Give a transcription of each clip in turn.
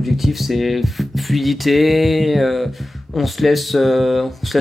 L'objectif, c'est fluidité. euh, on se laisse, euh, on se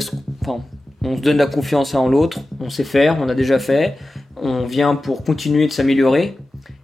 on se donne la confiance en l'autre. On sait faire, on a déjà fait. On vient pour continuer de s'améliorer.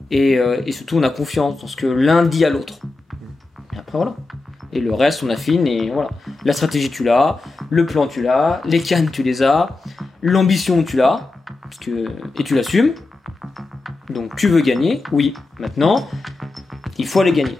Et, euh, et surtout, on a confiance dans ce que l'un dit à l'autre. Et après, voilà. Et le reste, on affine et voilà. La stratégie, tu l'as. Le plan, tu l'as. Les cannes, tu les as. L'ambition, tu l'as. Et tu l'assumes. Donc, tu veux gagner. Oui. Maintenant, il faut aller gagner.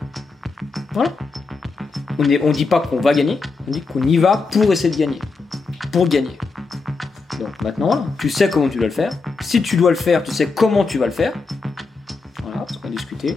Voilà. On ne dit pas qu'on va gagner. On dit qu'on y va pour essayer de gagner. Pour gagner. Donc, maintenant. Tu sais comment tu dois le faire. Si tu dois le faire, tu sais comment tu vas le faire. Voilà, parce qu'on a discuté.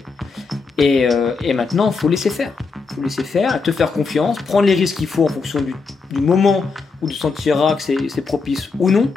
Et, euh, maintenant, il faut laisser faire. Il faut laisser faire, te faire confiance, prendre les risques qu'il faut en fonction du, du moment où tu sentiras que c'est propice ou non.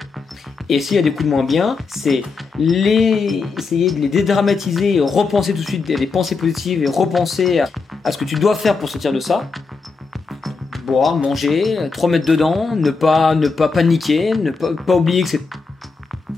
Et s'il y a des coups de moins bien, c'est les essayer de les dédramatiser et repenser tout de suite des pensées positives et repenser à, à ce que tu dois faire pour sortir de ça. Boire, manger, te remettre dedans, ne pas, ne pas paniquer, ne pas, pas oublier que c'est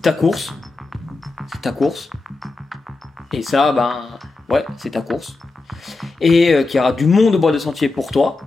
ta course. C'est ta course. Et ça, ben, ouais, c'est ta course. Et euh, qu'il y aura du monde au bord de sentier pour toi,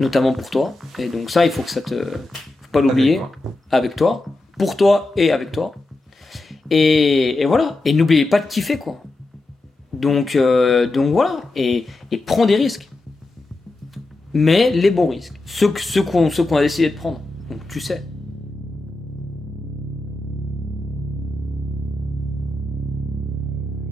notamment pour toi. Et donc ça, il faut que ça te, faut pas l'oublier, avec toi, pour toi et avec toi. Et, voilà. Et n'oubliez pas de kiffer, quoi. Donc, euh, voilà. Et, prends des risques. Mais les bons risques. Ceux, qu'on a décidé de prendre. Donc tu sais.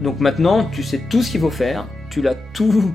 Donc maintenant, tu sais tout ce qu'il faut faire. Tu l'as tout,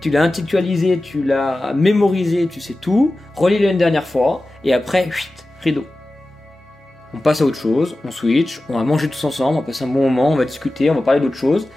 tu l'as intellectualisé, tu l'as mémorisé, tu sais tout. Relis-le une dernière fois. Et après, rideau. On passe à autre chose, on switch, on va manger tous ensemble, on va passer un bon moment, on va discuter, on va parler d'autre chose.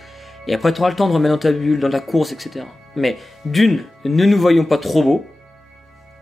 Et après, tu auras le temps de remettre dans ta bulle, dans ta course, etc. Mais d'une, ne nous voyons pas trop beaux.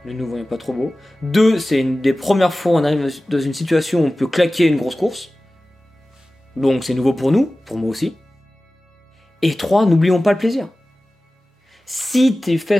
Ne nous voyons pas trop beaux. Deux, c'est une des premières fois on arrive dans une situation où on peut claquer une grosse course. Donc c'est nouveau pour nous, pour moi aussi. Et trois, n'oublions pas le plaisir. Si tu fais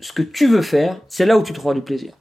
ce que tu veux faire, c'est là où tu trouveras du plaisir.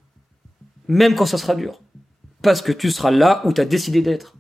Même quand ça sera dur. Parce que tu seras là où tu as décidé d'être.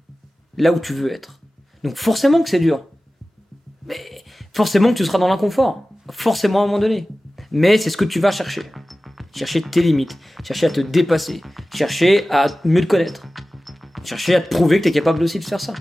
Là où tu veux être. Donc forcément que c'est dur. Mais forcément que tu seras dans l'inconfort. Forcément à un moment donné. Mais c'est ce que tu vas chercher. Chercher tes limites. Chercher à te dépasser. Chercher à mieux te connaître. Chercher à te prouver que tu es capable aussi de faire ça.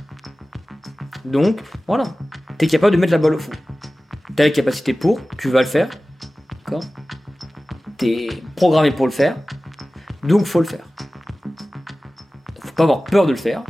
Donc, voilà. Tu es capable de mettre la balle au fond. Tu as les capacités pour, tu vas le faire. D'accord? Tu programmé pour le faire. Donc, faut le faire. Pas avoir peur de le faire.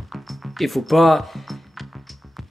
Et faut pas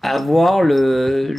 avoir le,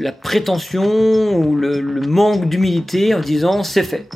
la prétention ou le, manque d'humilité en disant c'est fait.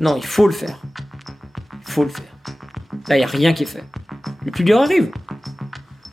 Non, il faut le faire. Il faut le faire. Là, il n'y a rien qui est fait. Le plus dur arrive.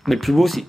Mais le plus beau aussi.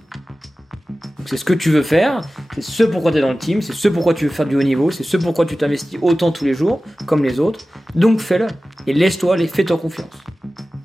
C'est ce que tu veux faire, c'est ce pourquoi tu es dans le team, c'est ce pourquoi tu veux faire du haut niveau, c'est ce pourquoi tu t'investis autant tous les jours, comme les autres. Donc fais-le. Et laisse-toi, les- fais-toi confiance.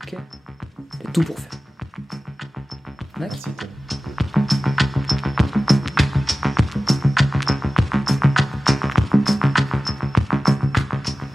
Ok? C'est tout pour faire. On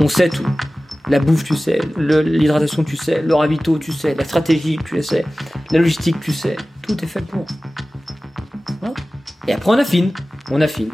sait tout. La bouffe, tu sais. L'hydratation, tu sais. Le ravito, tu sais. La stratégie, tu sais. La logistique, tu sais. Tout est fait pour. Voilà. Et après, on affine. On affine.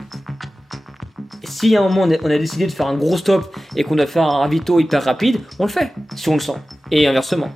Si à un moment, on a, on a décidé de faire un gros stop et qu'on doit faire un ravito hyper rapide, on le fait. Si on le sent. Et inversement.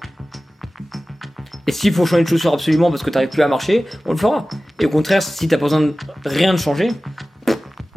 Et s'il faut changer de chaussure absolument parce que tu n'arrives plus à marcher, on le fera. Et au contraire, si t'as pas besoin de rien de changer,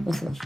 on fonce.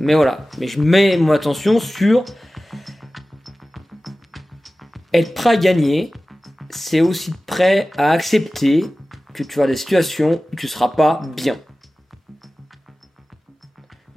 Mais voilà. Mais je mets mon attention sur être prêt à gagner, c'est aussi prêt à accepter que tu as des situations où tu seras pas bien.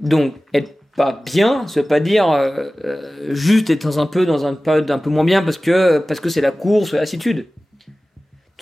Donc, être pas bien, ça veut pas dire euh, euh, juste être dans un peu dans une période un peu moins bien parce que parce que c'est la course ou la lassitude.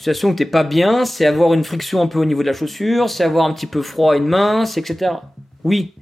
Situation où t'es pas bien, c'est avoir une friction un peu au niveau de la chaussure, c'est avoir un petit peu froid à une main, etc. Oui.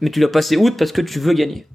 Mais tu dois passer outre parce que tu veux gagner.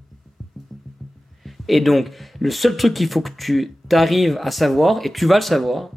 Et donc, le seul truc qu'il faut que tu t'arrives à savoir, et tu vas le savoir,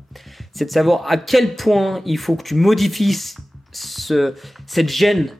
c'est de savoir à quel point il faut que tu modifies ce, cette gêne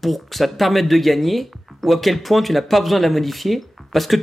pour que ça te permette de gagner, ou à quel point tu n'as pas besoin de la modifier parce que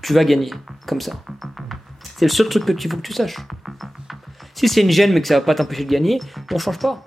tu vas gagner, comme ça. C'est le seul truc que tu faut que tu saches. Si c'est une gêne mais que ça va pas t'empêcher de gagner, on change pas.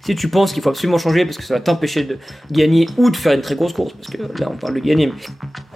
Si tu penses qu'il faut absolument changer parce que ça va t'empêcher de gagner ou de faire une très grosse course, parce que là on parle de gagner, mais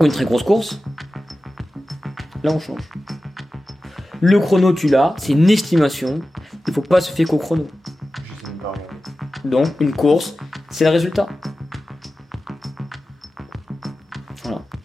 ou une très grosse course, là on change. Le chrono tu l'as, c'est une estimation, il faut pas se fier qu'au chrono. Donc une course, c'est le résultat.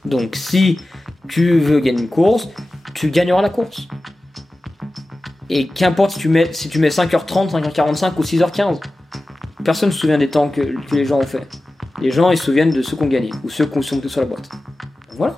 Donc si tu veux gagner une course, tu gagneras la course. Et qu'importe si tu mets, si tu mets 5h30, 5h45 ou 6h15. Personne ne se souvient des temps que, les gens ont fait. Les gens ils se souviennent de ceux qui ont gagné ou ceux qui sont sur la boîte. Voilà.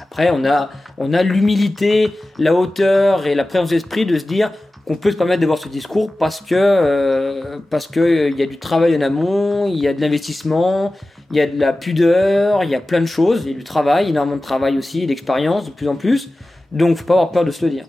Après on a, on a l'humilité, la hauteur et la présence d'esprit de se dire qu'on peut se permettre d'avoir ce discours parce que euh, parce que euh, il y a du travail en amont, il y a de l'investissement, il y a de la pudeur, il y a plein de choses, il y a du travail, énormément de travail aussi, d'expérience de plus en plus. Donc faut pas avoir peur de se le dire.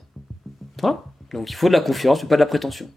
Voilà. Donc il faut de la confiance, mais pas de la prétention.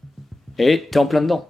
Et t'es en plein dedans.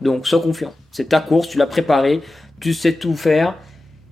Donc sois confiant. C'est ta course, tu l'as préparée, tu sais tout faire,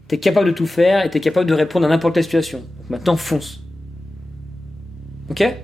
t'es capable de tout faire et t'es capable de répondre à n'importe quelle situation. Donc maintenant fonce. Ok Et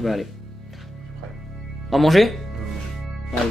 ben allez. À manger? Allez.